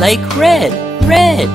like red, red.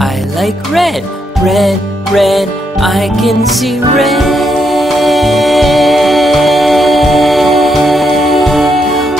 I like red, red, red. I can see red.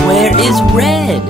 Where is red?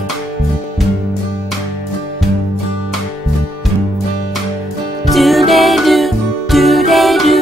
Do do, do do,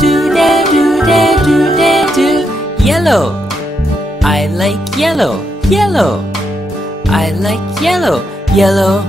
do they do they do they do? Yellow. I like yellow, yellow. I like yellow, yellow.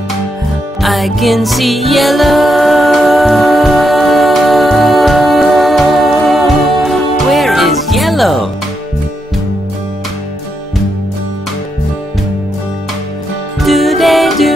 I can see yellow. Where is yellow? Do they do,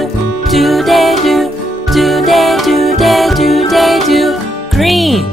do they do, do they do they do they do? Green.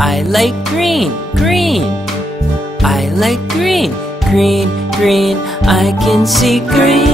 I like green, green. I like green, green, green. I can see green.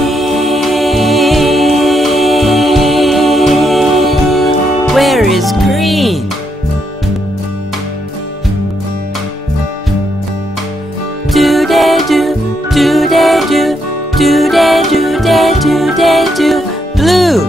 Where is green? Do they do, do they do, do they do they do they do? Blue.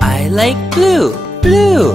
I like blue, blue.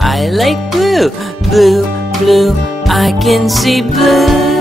I like blue, blue, blue. I can see blue.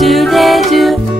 do they do?